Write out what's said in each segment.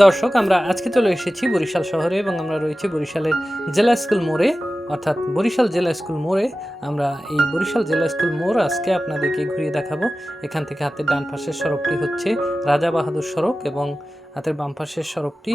দর্শক, আমরা আজকে চলে এসেছি বরিশাল শহরে এবং আমরা রয়েছি বরিশালের জেলা স্কুল মোড়ে। অর্থাৎ বরিশাল জেলা স্কুল মোড়ে আমরা এই বরিশাল জেলা স্কুল মোড় আজকে আপনাদেরকে ঘুরিয়ে দেখাবো। এখান থেকে হাতের ডান পাশের সড়কটি হচ্ছে রাজা বাহাদুর সড়ক এবং হাতের বাম পাশের সড়কটি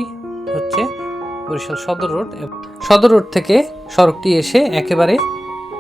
হচ্ছে বরিশাল সদর রোড। সদর রোড থেকে সড়কটি এসে একেবারে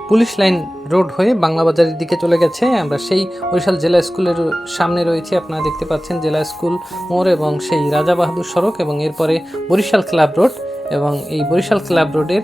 পুলিশ লাইন রোড হয়ে বাংলাবাজারের দিকে চলে গেছে। আমরা সেই বরিশাল জেলা স্কুলের সামনে রয়েছে। আপনারা দেখতে পাচ্ছেন জেলা স্কুল মোড় এবং সেই রাজা বাহাদুর সড়ক এবং এরপরে বরিশাল ক্লাব রোড এবং এই বরিশাল ক্লাব রোডের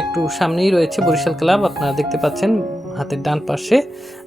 একটু সামনেই রয়েছে বরিশাল ক্লাব। আপনারা দেখতে পাচ্ছেন হাতের ডান পাশে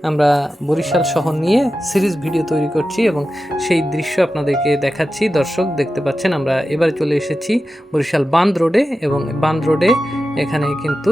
আমরা বরিশাল শহর নিয়ে সিরিজ ভিডিও তৈরি করছি এবং সেই দৃশ্য আপনাদেরকে দেখাচ্ছি। দর্শক, দেখতে পাচ্ছেন আমরা এবার চলে এসেছি বরিশাল বান্দ রোডে এবং বান্দ রোডে এখানে কিন্তু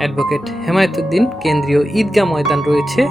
অ্যাডভোকেট হেমায়তুদ্দিন কেন্দ্রীয় ঈদগাহ ময়দান রয়েছে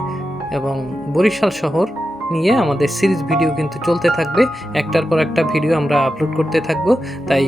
এবং বরিশাল শহর নিয়ে আমাদের সিরিজ ভিডিও কিন্তু চলতে থাকবে। একটার পর একটা ভিডিও আমরা আপলোড করতে থাকব, তাই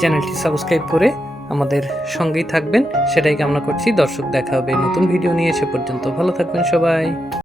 চ্যানেলটি সাবস্ক্রাইব করে আমাদের সঙ্গেই থাকবেন। সেটাই কামনা করছি, দর্শক দেখা হবে নতুন ভিডিও নিয়ে, সে পর্যন্ত ভালো থাকবেন সবাই।